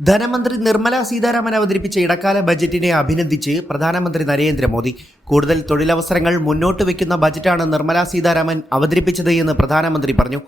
ധനമന്ത്രി നിർമ്മല സീതാരാമൻ അവതരിപ്പിച്ച ഇടക്കാല ബജറ്റിനെ അഭിനന്ദിച്ച് പ്രധാനമന്ത്രി നരേന്ദ്രമോദി. കൂടുതൽ തൊഴിലവസരങ്ങൾ മുന്നോട്ട് വയ്ക്കുന്ന ബജറ്റാണ് നിർമ്മല സീതാരാമൻ അവതരിപ്പിച്ചത് എന്ന് പ്രധാനമന്ത്രി പറഞ്ഞു.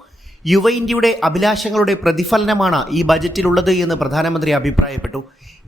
യുവ ഇന്ത്യയുടെ അഭിലാഷങ്ങളുടെ പ്രതിഫലനമാണ് ഈ ബജറ്റിലുള്ളത് എന്ന് പ്രധാനമന്ത്രി അഭിപ്രായപ്പെട്ടു.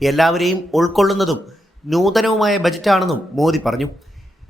എല്ലാവരെയും ഉൾക്കൊള്ളുന്നതും നൂതനവുമായ ബജറ്റാണെന്നും മോദി പറഞ്ഞു.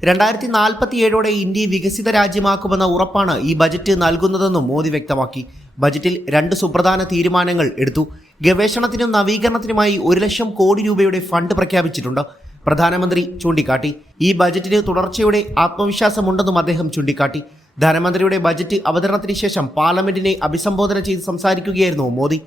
രണ്ടായിരത്തി നാൽപ്പത്തിയേഴോടെ ഇന്ത്യ വികസിത രാജ്യമാക്കുമെന്ന ഉറപ്പാണ് ഈ ബജറ്റ് നൽകുന്നതെന്നും മോദി വ്യക്തമാക്കി. ബജറ്റിൽ രണ്ട് സുപ്രധാന തീരുമാനങ്ങൾ എടുത്തു. ഗവേഷണത്തിനും നവീകരണത്തിനുമായി ഒരു ലക്ഷം കോടി രൂപയുടെ ഫണ്ട് പ്രഖ്യാപിച്ചിട്ടുണ്ട്. പ്രധാനമന്ത്രി ചൂണ്ടിക്കാട്ടി. ഈ ബജറ്റിന് തുടർച്ചയുടെ ആത്മവിശ്വാസമുണ്ടെന്നും അദ്ദേഹം ചൂണ്ടിക്കാട്ടി. ധനമന്ത്രിയുടെ ബജറ്റ് അവതരണത്തിന് ശേഷം പാർലമെന്റിനെ അഭിസംബോധന ചെയ്ത് സംസാരിക്കുകയായിരുന്നു മോദി.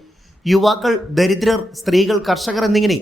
യുവാക്കൾ ദരിദ്രർ സ്ത്രീകൾ കർഷകർ എന്നിങ്ങനെ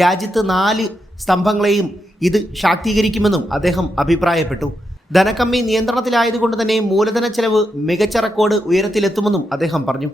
രാജ്യത്ത് നാല് സ്തംഭങ്ങളെയും ഇത് ശാക്തീകരിക്കുമെന്നും അദ്ദേഹം അഭിപ്രായപ്പെട്ടു. ധനക്കമ്മി നിയന്ത്രണത്തിലായതുകൊണ്ട് തന്നെ മൂലധന ചെലവ് മികച്ച റെക്കോർഡ് ഉയരത്തിലെത്തുമെന്നും അദ്ദേഹം പറഞ്ഞു.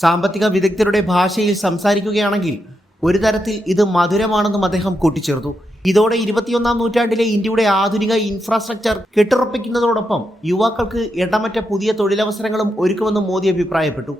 സാമ്പത്തിക വിദഗ്ധരുടെ ഭാഷയിൽ സംസാരിക്കുകയാണെങ്കിൽ ഒരു തരത്തിൽ ഇത് മധുരമാണെന്നും അദ്ദേഹം കൂട്ടിച്ചേർത്തു. ഇതോടെ ഇരുപത്തിയൊന്നാം നൂറ്റാണ്ടിലെ ഇന്ത്യയുടെ ആധുനിക ഇൻഫ്രാസ്ട്രക്ചർ കെട്ടുറപ്പിക്കുന്നതോടൊപ്പം യുവാക്കൾക്ക് ഇടമറ്റ പുതിയ തൊഴിലവസരങ്ങളും ഒരുക്കുമെന്നും മോദി അഭിപ്രായപ്പെട്ടു.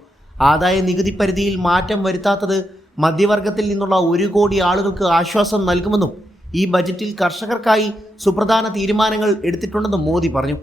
ആദായ നികുതി പരിധിയിൽ മാറ്റം വരുത്താത്തത് മധ്യവർഗത്തിൽ നിന്നുള്ള ഒരു കോടി ആളുകൾക്ക് ആശ്വാസം നൽകുമെന്നും ഈ ബജറ്റിൽ കർഷകർക്കായി സുപ്രധാന തീരുമാനങ്ങൾ എടുത്തിട്ടുണ്ടെന്നും മോദി പറഞ്ഞു.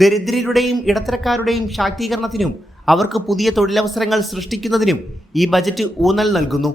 ദരിദ്രരുടെയും ഇടത്തരക്കാരുടെയും ശാക്തീകരണത്തിനും അവർക്ക് പുതിയ തൊഴിലവസരങ്ങൾ സൃഷ്ടിക്കുന്നതിനും ഈ ബജറ്റ് ഊന്നൽ നൽകുന്നു.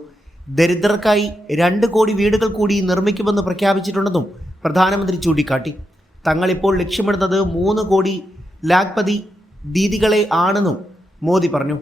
ദരിദ്രർക്കായി രണ്ട് കോടി വീടുകൾ കൂടി നിർമ്മിക്കുമെന്ന് പ്രഖ്യാപിച്ചിട്ടുണ്ടെന്നും പ്രധാനമന്ത്രി ചൂണ്ടിക്കാട്ടി. തങ്ങളിപ്പോൾ ലക്ഷ്യമിടുന്നത് മൂന്ന് കോടി ലാഖ്പതി ദീദികളെ ആണെന്നും മോദി പറഞ്ഞു.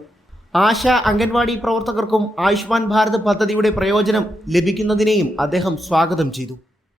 ആശ അംഗൻവാടി പ്രവർത്തകർക്കും ആയുഷ്മാൻ ഭാരത് പദ്ധതിയുടെ പ്രയോജനം ലഭിക്കുന്നതിനെയും അദ്ദേഹം സ്വാഗതം ചെയ്തു.